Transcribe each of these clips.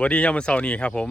วัสดียามมื้อเช้านี้ครับผม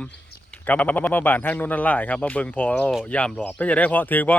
กลับมามามาบ้านทางนนทลายครับมาเบิ่งพอแล้วย่ามหลอบไปจะได้พอถือบ่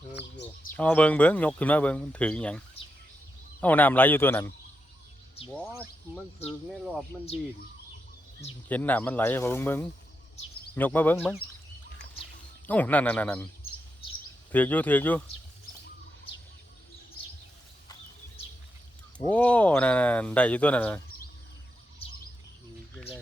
เอออยู่เอามาเบิ่งเบิ่งยกขึ้นมาเบิ่งมันถืออหยังเอาน้ำไหลอยู่ตัวนั้นบ่มันถึงในรอบมันดีนเห็นน้ำมันไหลพอเบิ่งเบิ่งยกมาเบิ่งเบิ่งโอ้นั่นนั่นนั่นนั่นถือกอยู่ถือกอยู่โอ้นั่นนั่นได้อยู่ตัวนั้นน่ะ อืมจะได้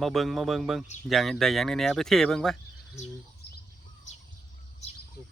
มาเบิ่งมาเบิ่งเบิ่งอย่างได้อย่างแน่ๆไปเทเบิ่งปะอืมคือ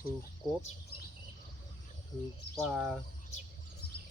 คือกบคือปลา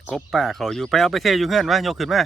กบป่าเขาอยู่ไปเอาไปเทอยู่เฮือนวะยกขึ้นมา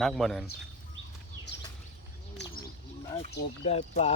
นักบ่นั่นได้กบได้ปลา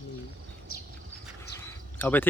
อืมเอาไปเท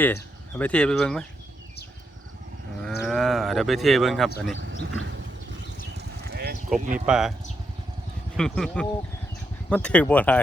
เอาไปเทไปเบิ่งไหมอ่าเดี๋ยวไปเทเบิ่งครับอันนี้ กบมีปลาโอ้มันถือบ่ได้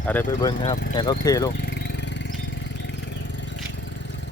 เอาเดี๋ยวไปเบิ่งครับแต่เขาเทลง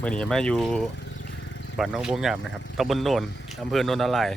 มื่อนี้มาอยู่บ้านหน้องบวงงามนะครับตำบลโนนอำเภอโนนนารายณ์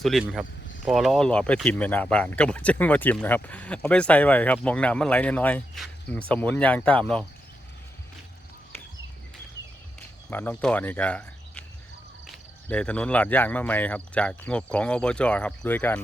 สุรินทร์ครับ พอเราเอาหลอดไปถิ่มในหน้าบ้าน ก็บ่แจ้งว่าถิ่มนะครับ เอาไปใส่ไว้ครับหมองน้ำมันไหลน้อยๆอืมสมุนยางตามเราบ้านน้องต่อนี่ก็ ได้ถนนลาดยางมาใหม่ครับ จากงบของอบจครับ ด้วยการ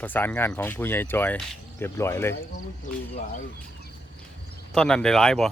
ประสานงานของผู้ใหญ่จอยเรียบร้อยเลยหาก็มันถือหลายตอนนั้นได้ร้ายบ่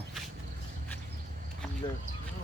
เลย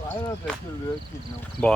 หลายแล้วแต่ที่เหลือกินเนาะบ่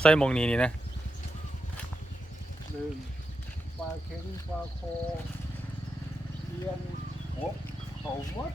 ใส่หมองนี้นี่นะเลยปลาเค็งปลาโคเทียนหกเขาหมด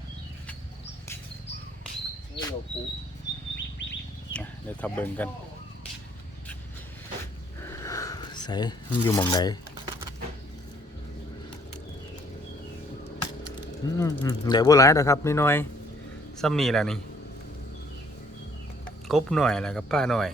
นี่เราปลูกอะเดี๋ยวทับเบิ่งกัน ใส่มันอยู่หมองไหนอืมๆเดี๋ยวบ่หลายดอกครับน้อยๆซ้ำนี่แหละนี่กบหน่อยแหละกับป้าหน่อย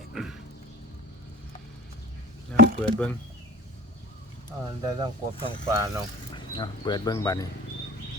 เอาเปิดเบิ่งอ่าได้ทั้งกบทั้งปลาเนาะเอาเปิดเบิ่งบัดนี้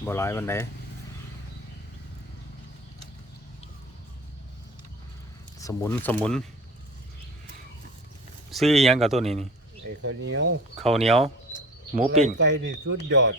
บ่หลายบันไดสมุนสมุนซื้ออิหยังกับตัวนี้นี่ไอ้ข้าวเหนียวข้าวเหนียว หมูปิ้งไก่นี่สุดยอด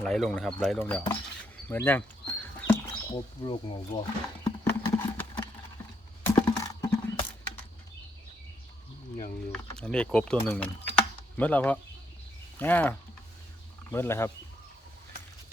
ไหลลงนะครับไหลลงเดี๋ยวเหมือนยังครบลูกหมูบ่ยังอยู่อันนี้กบตัวหนึ่งนั่น เมื่อแล้วเพาะอ้าวเมื่อแล้วครับ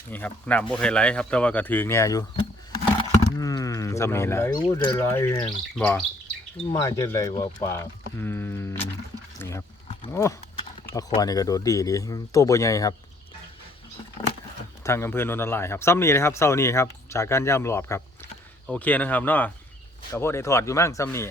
นี่ครับน้ำบ่เคยไหลครับ แต่ว่ากระถือเนี่ยอยู่ อืมสำนีแหละไหลอู้ได้หลายแห่งบ่มาจะไหลว่าปลาอืมนี่ครับโอ้ปลาคอนี่กระโดดดีดีตัวบ่ใหญ่ครับ ทางอำเภอโนนทลายครับซ้ำนี่นะครับเศร้านี่ครับ จากการย่ำหลอบครับ โอเคนะครับเนาะกับพวกได้ถอดอยู่มั่งซ้ำนี่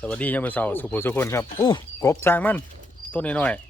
สวัสดียามมื้อเช้าสุขสุขคนครับอู้กบสร้างมันต้นน้อยๆ